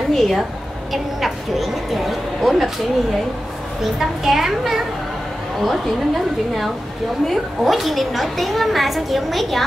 làm gì vậy? Em đọc truyện á chị. Ủa đọc chuyện gì vậy? Truyện tâm cám á. Ủa chuyện tấm cám là chuyện nào? Chị không biết. Ủa chuyện này nổi tiếng lắm mà sao chị không biết vậy?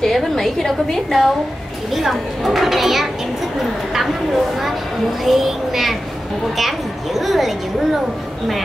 Chị ở bên Mỹ khi đâu có biết đâu. Chị biết không? Hôm nay á em thích nhìn người tắm lắm luôn á. Mùa hiên nè Một con cám thì dữ là dữ luôn. Mà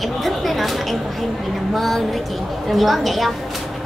em thích tới nỗi mà em còn hay bị nằm mơ nữa chị. Nằm Chị mơ? có vậy không?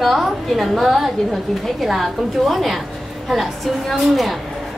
Có, chị nằm mơ là chị thường chị thấy chị là công chúa nè Hay là siêu nhân nè.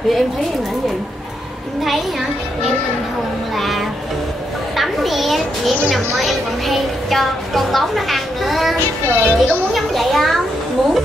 Thì em thấy em là gì? Em thấy hả? Em bình thường là tắm nè. Vậy em nằm mơ, em còn hay cho con cống nó ăn nữa. Chị có muốn giống vậy không? Muốn.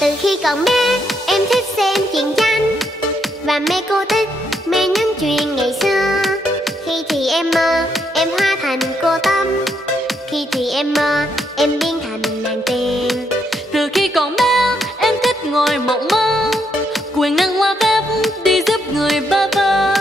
Từ khi còn bé, em thích xem truyện tranh. Và mê cô tích, mê những chuyện ngày xưa. Khi thì em mơ, em hóa thành cô tâm. Khi thì em mơ, em biến thành nàng tiên Từ khi còn bé, em thích ngồi mộng mơ. Quyền năng hoa phép đi giúp người bơ vơ.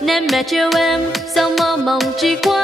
Nên mẹ trêu em, sao mơ mộng chi qua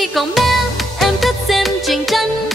khi còn bé, em thích xem truyện tranh.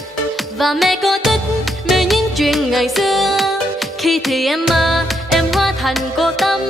Và mẹ cô thích mê những chuyện ngày xưa. Khi thì em mơ, em hóa thành cô tâm.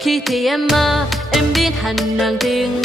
Khi thì em mơ, em biến thành nàng tiên.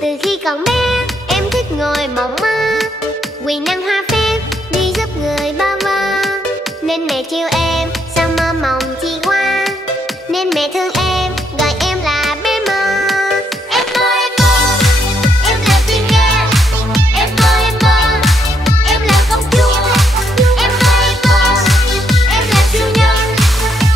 Từ khi còn bé, em thích ngồi mộng mơ. Quyền năng hoa phép đi giúp người ba vơ Nên mẹ chiêu em